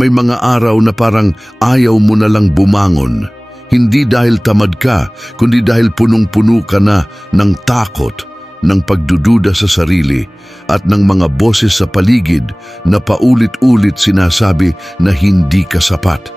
May mga araw na parang ayaw mo na lang bumangon. Hindi dahil tamad ka, kundi dahil punong-puno ka na ng takot, ng pagdududa sa sarili, at ng mga boses sa paligid na paulit-ulit sinasabi na hindi ka sapat.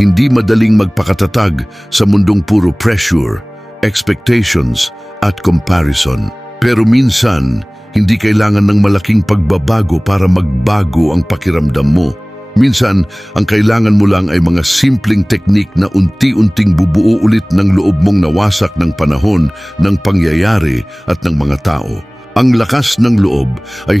Hindi madaling magpakatatag sa mundong puro pressure, expectations at comparison. Pero minsan, hindi kailangan ng malaking pagbabago para magbago ang pakiramdam mo. Minsan, ang kailangan mo lang ay mga simpleng teknik na unti-unting bubuo ulit ng loob mong nawasak ng panahon, ng pangyayari at ng mga tao. Ang lakas ng loob ay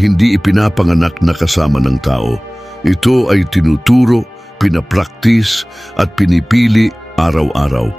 hindi ipinapanganak na kasama ng tao. Ito ay tinuturo, pinapraktis at pinipili araw-araw.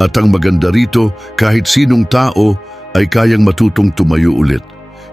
At ang maganda rito, kahit sinong tao ay kayang matutong tumayo ulit.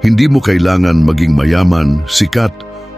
Hindi mo kailangan maging mayaman, sikat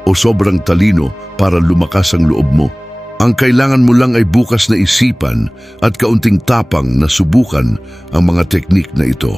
o sobrang talino para lumakas ang loob mo. Ang kailangan mo lang ay bukas na isipan at kaunting tapang na subukan ang mga teknik na ito.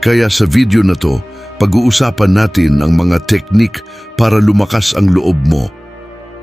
Kaya sa video na to, pag-uusapan natin ang mga teknik para lumakas ang loob mo.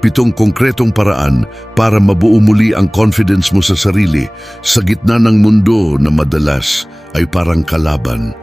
Pitong konkretong paraan para mabuo muli ang confidence mo sa sarili sa gitna ng mundo na madalas ay parang kalaban.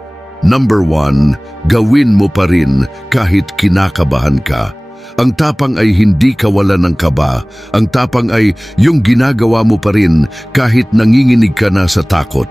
Number one, gawin mo pa rin kahit kinakabahan ka. Ang tapang ay hindi kawalan ng kaba. Ang tapang ay yung ginagawa mo pa rin kahit nanginginig ka na sa takot.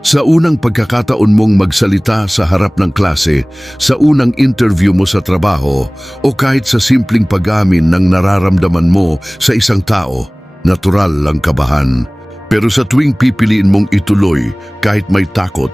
Sa unang pagkakataon mong magsalita sa harap ng klase, sa unang interview mo sa trabaho, o kahit sa simpleng pag-amin ng nararamdaman mo sa isang tao, natural lang kabahan. Pero sa tuwing pipiliin mong ituloy kahit may takot,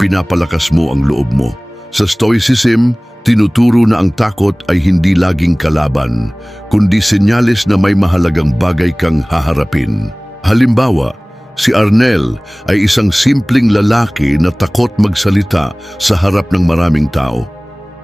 pinapalakas mo ang loob mo. Sa Stoicism, tinuturo na ang takot ay hindi laging kalaban, kundi senyales na may mahalagang bagay kang haharapin. Halimbawa, si Arnel ay isang simpleng lalaki na takot magsalita sa harap ng maraming tao.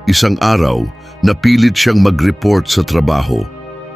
Isang araw, napilit siyang mag-report sa trabaho.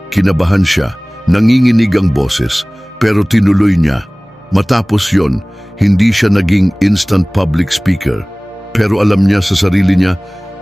Kinabahan siya, nanginginig ang boses, pero tinuloy niya. Matapos yon, hindi siya naging instant public speaker. Pero alam niya sa sarili niya,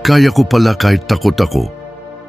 kaya ko pala kahit takot ako.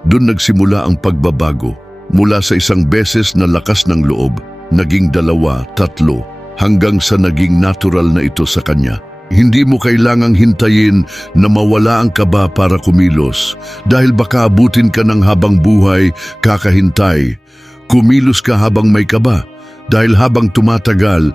Doon nagsimula ang pagbabago. Mula sa isang beses na lakas ng loob, naging dalawa, tatlo, hanggang sa naging natural na ito sa kanya. Hindi mo kailangang hintayin na mawala ang kaba para kumilos dahil baka abutin ka ng habang buhay kakahintay. Kumilos ka habang may kaba dahil habang tumatagal,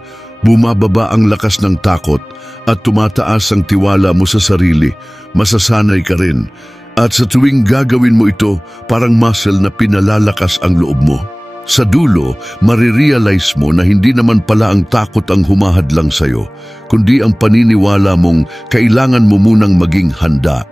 bumababa ang lakas ng takot at tumataas ang tiwala mo sa sarili. Masasanay ka rin. At sa tuwing gagawin mo ito, parang muscle na pinalalakas ang loob mo. Sa dulo, marirealize mo na hindi naman pala ang takot ang humahadlang sa'yo, kundi ang paniniwala mong kailangan mo munang maging handa.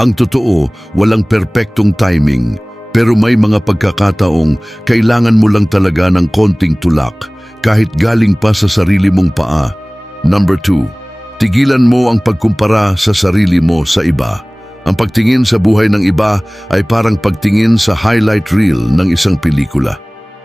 Ang totoo, walang perpektong timing, pero may mga pagkakataong kailangan mo lang talaga ng konting tulak, kahit galing pa sa sarili mong paa. Number two, tigilan mo ang pagkumpara sa sarili mo sa iba. Ang pagtingin sa buhay ng iba ay parang pagtingin sa highlight reel ng isang pelikula.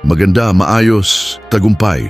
Maganda, maayos, tagumpay,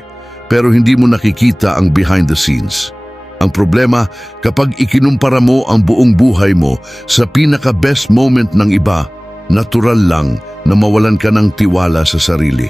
pero hindi mo nakikita ang behind the scenes. Ang problema, kapag ikinumpara mo ang buong buhay mo sa pinaka-best moment ng iba, natural lang na mawalan ka ng tiwala sa sarili.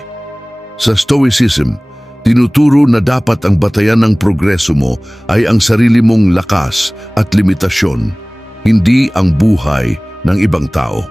Sa Stoicism, tinuturo na dapat ang batayan ng progreso mo ay ang sarili mong lakas at limitasyon, hindi ang buhay ng ibang tao.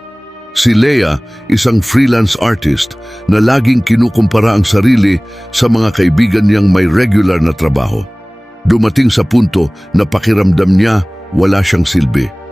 Si Leia, isang freelance artist na laging kinukumpara ang sarili sa mga kaibigan niyang may regular na trabaho. Dumating sa punto na pakiramdam niya wala siyang silbi.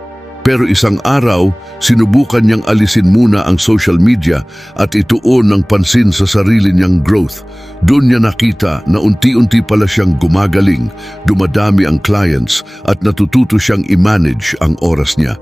Pero isang araw, sinubukan niyang alisin muna ang social media at ituon ng pansin sa sarili niyang growth. Doon niya nakita na unti-unti pala siyang gumagaling, dumadami ang clients at natututo siyang i-manage ang oras niya.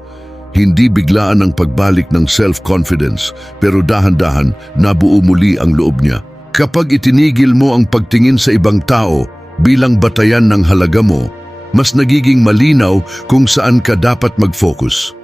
Hindi biglaan ang pagbalik ng self-confidence pero dahan-dahan nabuo muli ang loob niya. Kapag itinigil mo ang pagtingin sa ibang tao bilang batayan ng halaga mo, mas nagiging malinaw kung saan ka dapat mag-focus.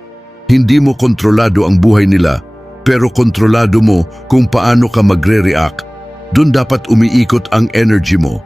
Hindi mo kontrolado ang buhay nila, pero kontrolado mo kung paano ka magre-react. Doon dapat umiikot ang energy mo.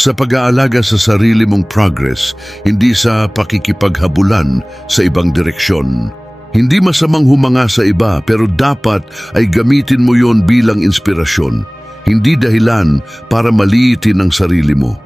Sa pag-aalaga sa sarili mong progress, hindi sa pakikipaghabulan sa ibang direksyon. Hindi masamang humanga sa iba pero dapat ay gamitin mo yon bilang inspirasyon, hindi dahilan para maliitin ang sarili mo.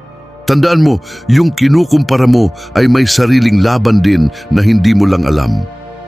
Tandaan mo, yung kinukumpara mo ay may sariling laban din na hindi mo lang alam.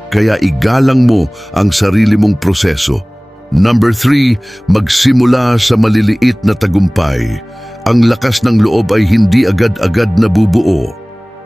Kaya igalang mo ang sarili mong proseso. Number three, magsimula sa maliliit na tagumpay. Ang lakas ng loob ay hindi agad-agad nabubuo.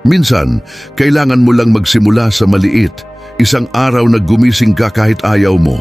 Minsan, kailangan mo lang magsimula sa maliit. Isang araw na gumising ka kahit ayaw mo.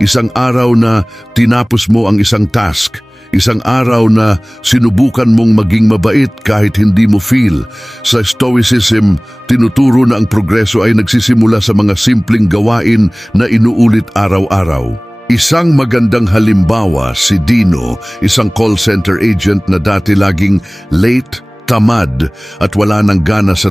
Isang araw na tinapos mo ang isang task. Isang araw na sinubukan mong maging mabait kahit hindi mo feel. Sa Stoicism, tinuturo na ang progreso ay nagsisimula sa mga simpleng gawain na inuulit araw-araw. Isang magandang halimbawa si Dino, isang call center agent na dati laging late, tamad at wala ng gana sa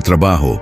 trabaho.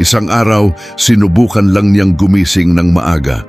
Isang araw, sinubukan lang niyang gumising ng maaga.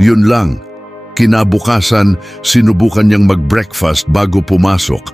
Yun lang, kinabukasan, sinubukan niyang mag-breakfast bago pumasok.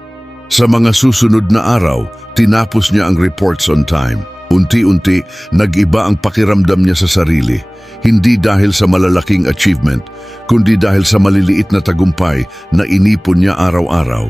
Sa mga susunod na araw, tinapos niya ang reports on time. Unti-unti, nag-iba ang pakiramdam niya sa sarili. Hindi dahil sa malalaking achievement, kundi dahil sa maliliit na tagumpay na inipon niya araw-araw.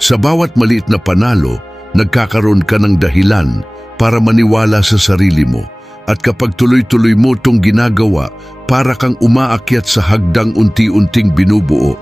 Sa bawat maliit na panalo, nagkakaroon ka ng dahilan para maniwala sa sarili mo. At kapag tuloy-tuloy mo itong ginagawa, para kang umaakyat sa hagdang unti-unting binubuo.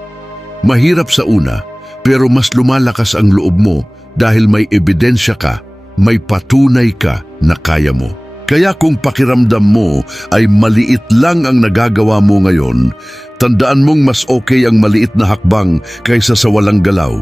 Mahirap sa una, pero mas lumalakas ang loob mo dahil may ebidensya ka, may patunay ka na kaya mo. Kaya kung pakiramdam mo ay maliit lang ang nagagawa mo ngayon, tandaan mong mas okay ang maliit na hakbang kaysa sa walang galaw.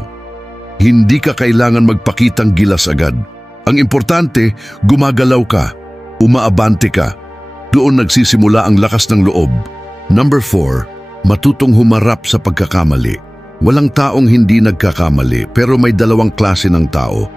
Hindi ka kailangan magpakitang gilas agad. Ang importante, gumagalaw ka, umaabante ka. Doon nagsisimula ang lakas ng loob. Number four, matutong humarap sa pagkakamali. Walang taong hindi nagkakamali pero may dalawang klase ng tao.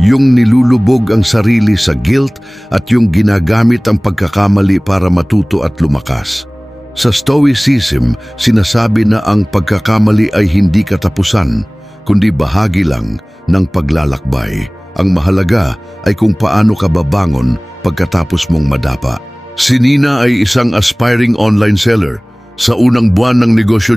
Yung nilulubog ang sarili sa guilt at yung ginagamit ang pagkakamali para matuto at lumakas. Sa Stoicism, sinasabi na ang pagkakamali ay hindi katapusan, kundi bahagi lang ng paglalakbay. Ang mahalaga ay kung paano ka babangon pagkatapos mong madapa. Si Nina ay isang aspiring online seller. Sa unang buwan ng negosyo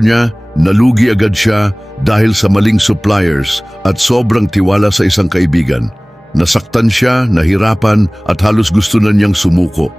niya, nalugi agad siya dahil sa maling suppliers at sobrang tiwala sa isang kaibigan. Nasaktan siya, nahirapan at halos gusto na niyang sumuko.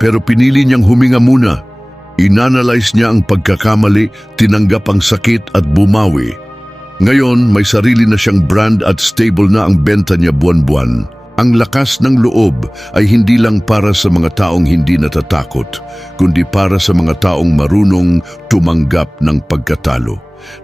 Pero pinili niyang huminga muna. Inanalyze niya ang pagkakamali, tinanggap ang sakit at bumawi. Ngayon, may sarili na siyang brand at stable na ang benta niya buwan-buwan. Ang lakas ng loob ay hindi lang para sa mga taong hindi natatakot, kundi para sa mga taong marunong tumanggap ng pagkatalo.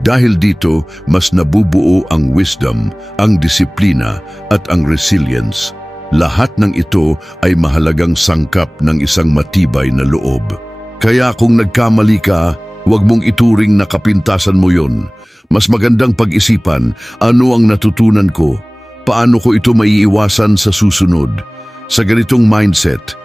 Dahil dito, mas nabubuo ang wisdom, ang disiplina at ang resilience. Lahat ng ito ay mahalagang sangkap ng isang matibay na loob. Kaya kung nagkamali ka, huwag mong ituring na kapintasan mo yon. Mas magandang pag-isipan, ano ang natutunan ko? Paano ko ito maiiwasan sa susunod? Sa ganitong mindset,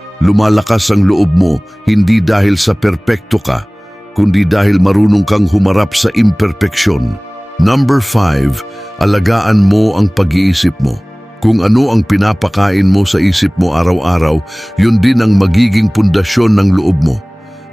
lumalakas ang loob mo hindi dahil sa perpekto ka, kundi dahil marunong kang humarap sa imperpeksyon. Number 5, alagaan mo ang pag-iisip mo. Kung ano ang pinapakain mo sa isip mo araw-araw, yun din ang magiging pundasyon ng loob mo.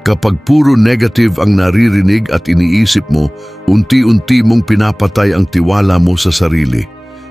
Kapag puro negative ang naririnig at iniisip mo, unti-unti mong pinapatay ang tiwala mo sa sarili.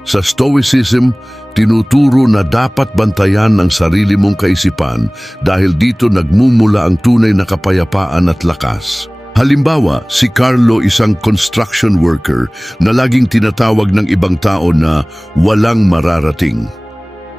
Sa Stoicism, tinuturo na dapat bantayan ang sarili mong kaisipan dahil dito nagmumula ang tunay na kapayapaan at lakas. Halimbawa, si Carlo isang construction worker na laging tinatawag ng ibang tao na walang mararating.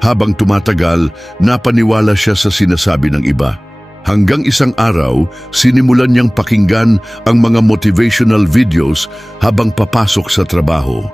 Habang tumatagal, napaniwala siya sa sinasabi ng iba. Hanggang isang araw, sinimulan niyang pakinggan ang mga motivational videos habang papasok sa trabaho.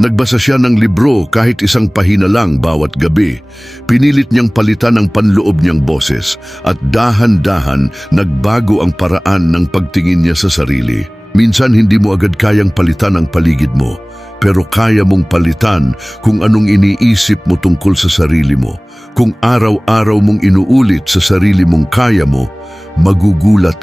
Nagbasa siya ng libro kahit isang pahina lang bawat gabi. Pinilit niyang palitan ang panloob niyang boses at dahan-dahan nagbago ang paraan ng pagtingin niya sa sarili. Minsan hindi mo agad kayang palitan ang paligid mo, pero kaya mong palitan kung anong iniisip mo tungkol sa sarili mo. Kung araw-araw mong inuulit sa sarili mong kaya mo, magugulat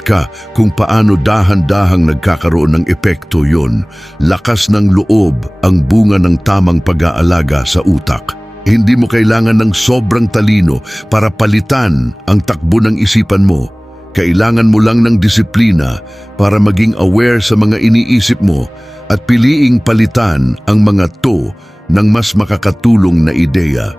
ka kung paano dahan-dahang nagkakaroon ng epekto yon. Lakas ng loob ang bunga ng tamang pag-aalaga sa utak. Hindi mo kailangan ng sobrang talino para palitan ang takbo ng isipan mo. Kailangan mo lang ng disiplina para maging aware sa mga iniisip mo at piliing palitan ang mga to ng mas makakatulong na ideya.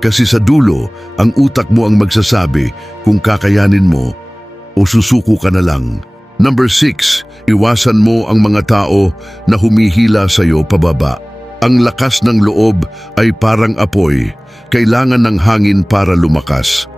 Kasi sa dulo, ang utak mo ang magsasabi kung kakayanin mo o susuko ka na lang. Number 6, iwasan mo ang mga tao na humihila sa iyo pababa. Ang lakas ng loob ay parang apoy, kailangan ng hangin para lumakas.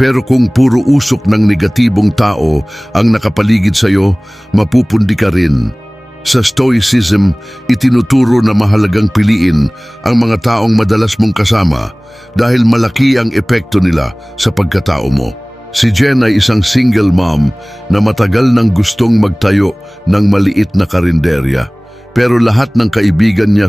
Pero kung puro usok ng negatibong tao ang nakapaligid sa iyo, mapupundi ka rin. Sa Stoicism, itinuturo na mahalagang piliin ang mga taong madalas mong kasama dahil malaki ang epekto nila sa pagkatao mo. Si Jen ay isang single mom na matagal nang gustong magtayo ng maliit na karinderya. Pero lahat ng kaibigan niya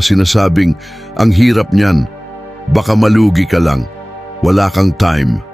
sinasabing, ang hirap niyan, baka malugi ka lang, wala kang time.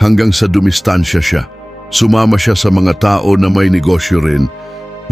Hanggang sa dumistansya siya. Sumama siya sa mga tao na may negosyo rin,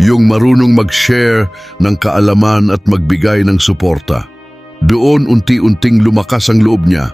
yung marunong mag-share ng kaalaman at magbigay ng suporta. Doon unti-unting lumakas ang loob niya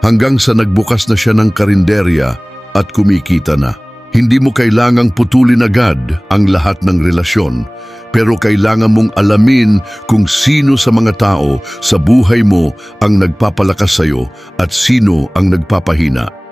hanggang sa nagbukas na siya ng karinderya at kumikita na. Hindi mo kailangang putulin agad ang lahat ng relasyon, pero kailangan mong alamin kung sino sa mga tao sa buhay mo ang nagpapalakas sa iyo at sino ang nagpapahina.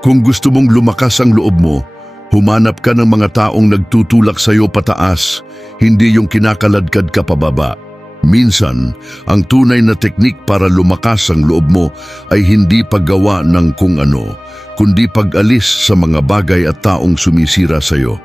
Kung gusto mong lumakas ang loob mo, humanap ka ng mga taong nagtutulak sa iyo pataas, hindi yung kinakaladkad ka pababa. Minsan, ang tunay na teknik para lumakas ang loob mo ay hindi paggawa ng kung ano, kundi pag-alis sa mga bagay at taong sumisira sa iyo.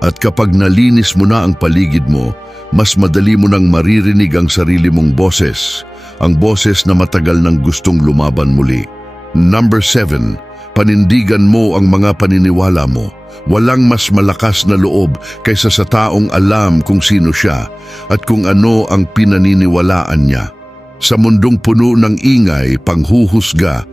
At kapag nalinis mo na ang paligid mo, mas madali mo nang maririnig ang sarili mong boses, ang boses na matagal nang gustong lumaban muli. Number 7. Panindigan mo ang mga paniniwala mo. Walang mas malakas na loob kaysa sa taong alam kung sino siya at kung ano ang pinaniniwalaan niya. Sa mundong puno ng ingay, panghuhusga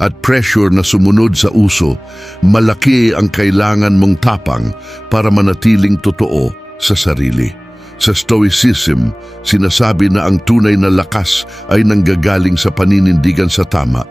at pressure na sumunod sa uso, malaki ang kailangan mong tapang para manatiling totoo sa sarili. Sa Stoicism, sinasabi na ang tunay na lakas ay nanggagaling sa paninindigan sa tama,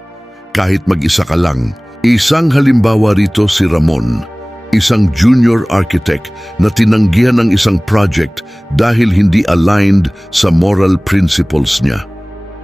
kahit mag-isa ka lang. Isang halimbawa rito si Ramon, isang junior architect na tinanggihan ng isang project dahil hindi aligned sa moral principles niya.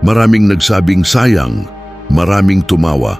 Maraming nagsabing sayang, maraming tumawa,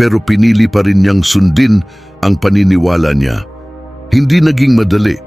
pero pinili pa rin niyang sundin ang paniniwala niya. Hindi naging madali,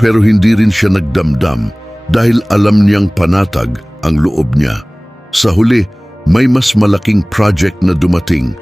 pero hindi rin siya nagdamdam dahil alam niyang panatag ang loob niya. Sa huli, may mas malaking project na dumating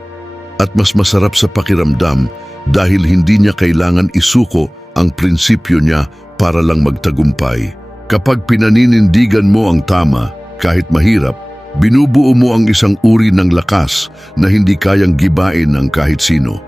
at mas masarap sa pakiramdam dahil hindi niya kailangan isuko ang prinsipyo niya para lang magtagumpay. Kapag pinaninindigan mo ang tama, kahit mahirap, binubuo mo ang isang uri ng lakas na hindi kayang gibain ng kahit sino.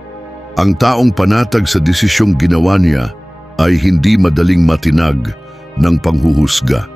Ang taong panatag sa desisyong ginawa niya ay hindi madaling matinag ng panghuhusga.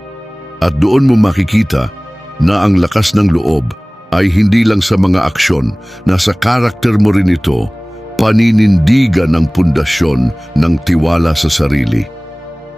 At doon mo makikita na ang lakas ng loob ay hindi lang sa mga aksyon, nasa karakter mo rin ito, paninindigan ng pundasyon ng tiwala sa sarili.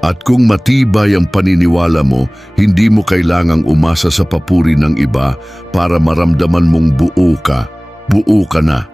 At kung matibay ang paniniwala mo, hindi mo kailangang umasa sa papuri ng iba para maramdaman mong buo ka. Buo ka na.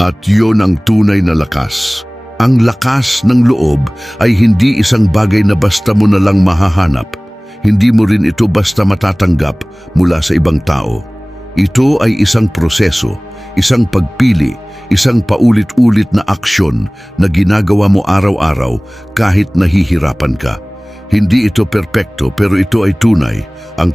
At yon ang tunay na lakas. Ang lakas ng loob ay hindi isang bagay na basta mo na lang mahahanap. Hindi mo rin ito basta matatanggap mula sa ibang tao. Ito ay isang proseso, isang pagpili, isang paulit-ulit na aksyon na ginagawa mo araw-araw kahit nahihirapan ka. Hindi ito perpekto pero ito ay tunay. Ang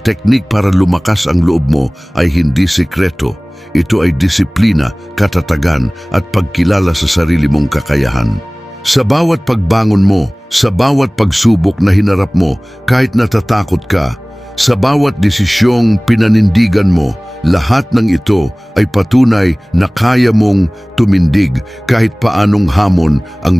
teknik para lumakas ang loob mo ay hindi sikreto. Ito ay disiplina, katatagan at pagkilala sa sarili mong kakayahan. Sa bawat pagbangon mo, sa bawat pagsubok na hinarap mo kahit natatakot ka, sa bawat desisyong pinanindigan mo, lahat ng ito ay patunay na kaya mong tumindig kahit paanong hamon ang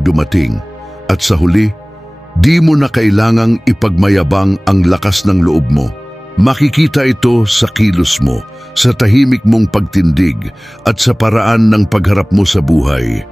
dumating. At sa huli, di mo na kailangang ipagmayabang ang lakas ng loob mo. Makikita ito sa kilos mo, sa tahimik mong pagtindig at sa paraan ng pagharap mo sa buhay.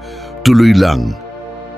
Tuloy lang,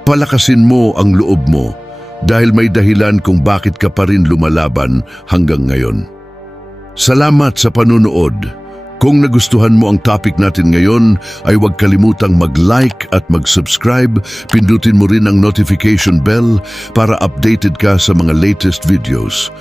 palakasin mo ang loob mo dahil may dahilan kung bakit ka pa rin lumalaban hanggang ngayon. Salamat sa panunood. Kung nagustuhan mo ang topic natin ngayon, ay huwag kalimutang mag-like at mag-subscribe. Pindutin mo rin ang notification bell para updated ka sa mga latest videos.